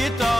Capitão